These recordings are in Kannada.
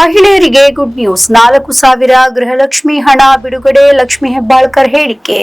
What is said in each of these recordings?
ಮಹಿಳೆಯರಿಗೆ ಗುಡ್ ನ್ಯೂಸ್ ನಾಲ್ಕು ಸಾವಿರ ಗೃಹಲಕ್ಷ್ಮಿ ಹಣ ಬಿಡುಗಡೆ, ಲಕ್ಷ್ಮಿ ಹೆಬ್ಬಾಳ್ಕರ್ ಹೇಳಿಕೆ.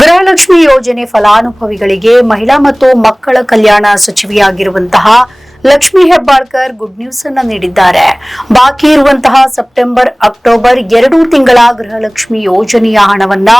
ಗೃಹಲಕ್ಷ್ಮಿ ಯೋಜನೆ ಫಲಾನುಭವಿಗಳಿಗೆ ಮಹಿಳಾ ಮತ್ತು ಮಕ್ಕಳ ಕಲ್ಯಾಣ ಸಚಿವೆಯಾಗಿರುವಂತಹ ಲಕ್ಷ್ಮಿ ಹೆಬ್ಬಾಳ್ಕರ್ ಗುಡ್ ನ್ಯೂಸ್ ಅನ್ನ ನೀಡಿದ್ದಾರೆ. ಬಾಕಿ ಇರುವಂತಹ ಸೆಪ್ಟೆಂಬರ್, ಅಕ್ಟೋಬರ್ ಎರಡು ತಿಂಗಳ ಗೃಹಲಕ್ಷ್ಮಿ ಯೋಜನೆಯ ಹಣವನ್ನ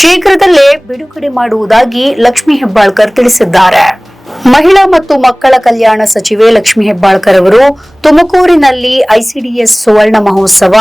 ಶೀಘ್ರದಲ್ಲೇ ಬಿಡುಗಡೆ ಮಾಡುವುದಾಗಿ ಲಕ್ಷ್ಮಿ ಹೆಬ್ಬಾಳ್ಕರ್ ತಿಳಿಸಿದ್ದಾರೆ. ಮಹಿಳಾ ಮತ್ತು ಮಕ್ಕಳ ಕಲ್ಯಾಣ ಸಚಿವೆ ಲಕ್ಷ್ಮಿ ಹೆಬ್ಬಾಳ್ಕರ್ ಅವರು ತುಮಕೂರಿನಲ್ಲಿ ಐಸಿಡಿಎಸ್ ಸುವರ್ಣ ಮಹೋತ್ಸವ,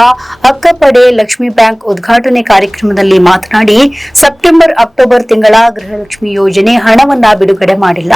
ಅಕ್ಕಪಡೆ ಲಕ್ಷ್ಮಿ ಬ್ಯಾಂಕ್ ಉದ್ಘಾಟನೆ ಕಾರ್ಯಕ್ರಮದಲ್ಲಿ ಮಾತನಾಡಿ, ಸೆಪ್ಟೆಂಬರ್, ಅಕ್ಟೋಬರ್ ತಿಂಗಳ ಗೃಹಲಕ್ಷ್ಮಿ ಯೋಜನೆ ಹಣವನ್ನ ಬಿಡುಗಡೆ ಮಾಡಿಲ್ಲ.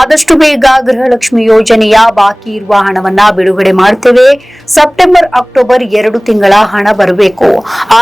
ಆದಷ್ಟು ಬೇಗ ಗೃಹಲಕ್ಷ್ಮಿ ಯೋಜನೆಯ ಬಾಕಿ ಇರುವ ಹಣವನ್ನ ಬಿಡುಗಡೆ ಮಾಡ್ತೇವೆ. ಸೆಪ್ಟೆಂಬರ್, ಅಕ್ಟೋಬರ್ ಎರಡು ತಿಂಗಳ ಹಣ ಬರಬೇಕು.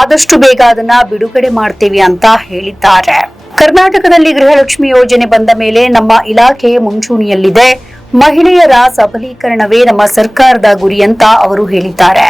ಆದಷ್ಟು ಬೇಗ ಅದನ್ನ ಬಿಡುಗಡೆ ಮಾಡ್ತೇವೆ ಅಂತ ಹೇಳಿದ್ದಾರೆ. ಕರ್ನಾಟಕದಲ್ಲಿ ಗೃಹಲಕ್ಷ್ಮಿ ಯೋಜನೆ ಬಂದ ಮೇಲೆ ನಮ್ಮ ಇಲಾಖೆ ಮುಂಚೂಣಿಯಲ್ಲಿದೆ. ಮಹಿಳೆಯರ ಸಬಲೀಕರಣವೇ ನಮ್ಮ ಸರ್ಕಾರದ ಗುರಿ ಅಂತ ಅವರು ಹೇಳಿದ್ದಾರೆ.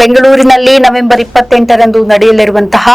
ಬೆಂಗಳೂರಿನಲ್ಲಿ ನವೆಂಬರ್ ಇಪ್ಪತ್ತೆಂಟರಂದು ನಡೆಯಲಿರುವಂತಹ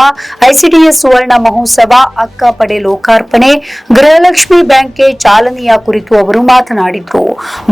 ಐಸಿಡಿಎಸ್ ಸುವರ್ಣ ಮಹೋತ್ಸವ ಅಕ್ಕಪಡೆ ಲೋಕಾರ್ಪಣೆ. ಗೃಹಲಕ್ಷ್ಮಿ ಬ್ಯಾಂಕ್ಗೆ ಚಾಲನೆಯ ಕುರಿತು ಅವರು ಮಾತನಾಡಿದ್ರು.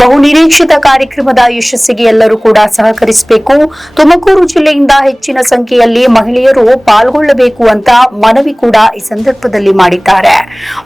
ಬಹುನಿರೀಕ್ಷಿತ ಕಾರ್ಯಕ್ರಮದ ಯಶಸ್ಸಿಗೆ ಎಲ್ಲರೂ ಕೂಡ ಸಹಕರಿಸಬೇಕು. ತುಮಕೂರು ಜಿಲ್ಲೆಯಿಂದ ಹೆಚ್ಚಿನ ಸಂಖ್ಯೆಯಲ್ಲಿ ಮಹಿಳೆಯರು ಪಾಲ್ಗೊಳ್ಳಬೇಕು ಅಂತ ಮನವಿ ಕೂಡ ಈ ಸಂದರ್ಭದಲ್ಲಿ ಮಾಡಿದ್ದಾರೆ.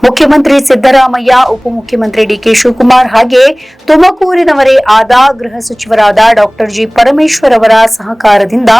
ಮುಖ್ಯಮಂತ್ರಿ ಸಿದ್ದರಾಮಯ್ಯ, ಉಪಮುಖ್ಯಮಂತ್ರಿ ಡಿಕೆ ಶಿವಕುಮಾರ್ ಹಾಗೆ ತುಮಕೂರಿನವರೇ ಆದ ಗೃಹ ಸಚಿವರಾದ ಡಾಕ್ಟರ್ ಜಿ. ಪರಮೇಶ್ವರ್ ಅವರ ಸಹಕಾರದಿಂದ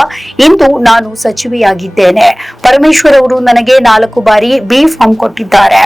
ಇಂದು ನಾನು ಸಚಿವೆಯಾಗಿದ್ದೇನೆ. ಪರಮೇಶ್ವರ್ ಅವರು ನನಗೆ ನಾಲ್ಕು ಬಾರಿ ಬಿ ಫಾರ್ಮ್ ಕೊಟ್ಟಿದ್ದಾರೆ.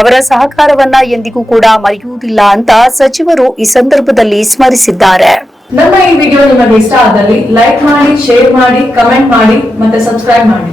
ಅವರ ಸಹಕಾರವನ್ನ ಎಂದಿಗೂ ಕೂಡ ಮರೆಯುವುದಿಲ್ಲ ಅಂತ ಸಚಿವರು ಈ ಸಂದರ್ಭದಲ್ಲಿ ಸ್ಮರಿಸಿದ್ದಾರೆ. ನಮ್ಮ ಈ ವಿಡಿಯೋ ನಿಮಗೆ ಇಷ್ಟ ಆದಲ್ಲಿ ಲೈಕ್ ಮಾಡಿ ಶೇರ್ ಮಾಡಿ ಕಮೆಂಟ್ ಮಾಡಿ ಮತ್ತೆ ಸಬ್ಸ್ಕ್ರೈಬ್ ಮಾಡಿ.